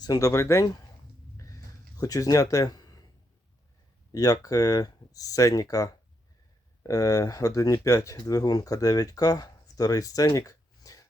Всім добрий день. Хочу зняти, як е, з сценіка е, 1.5 двигунка 9К, вторий сценік,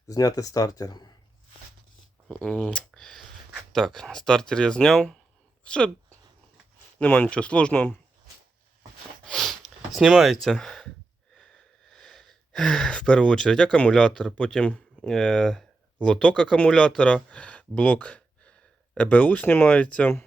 зняти стартер. Так, стартер я зняв. Все, нема нічого сложного. Знімається в першу чергу акумулятор, потім е, лоток акумулятора, блок ЕБУ знімається.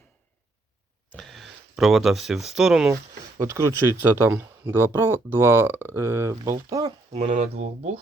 Провода всі в сторону. Відкручується там два, прав... два е, болта. У мене на двох був.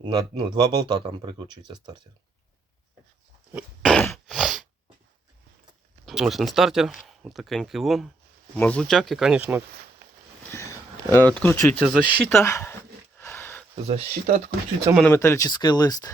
На, ну, два болта там прикручується стартер. Ось він стартер. Отакенький вон. Мазутяки, звісно. Е, Відкручується защита. Защита відкручується. У мене металічний лист.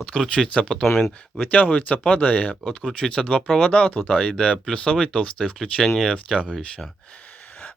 Откручується, потім він витягується, падає, откручуються два провода тут, йде плюсовий товстий, включення втягуюча.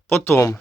Потім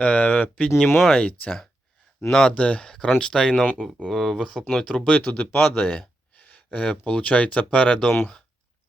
е, піднімається над кронштейном е, вихлопної труби, туди падає. Е, передом,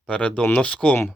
передом носком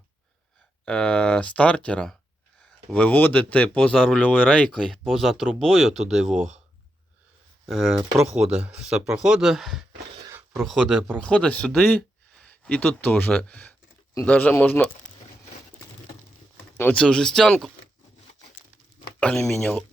е, стартера. Виводити поза рульовою рейкою, поза трубою туди во. Е, проходить. Все проходить проходить, проходить сюди. І тут теж. Даже можна оцю жестянку алюмінієву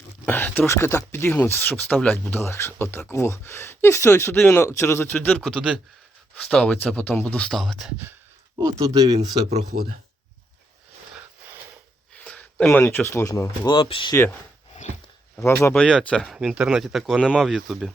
трошки так підігнути, щоб вставляти буде легше. Отак. О. І все, і сюди воно через оцю дирку туди вставиться, потім буду ставити. От туди він все проходить. Нема нічого сложного. Вообще. Глаза бояться. В інтернеті такого нема в Ютубі.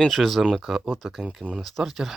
Він щось замикає. Отакенький в мене стартер.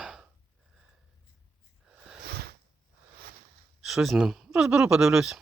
Щось з ним. Розберу, подивлюсь.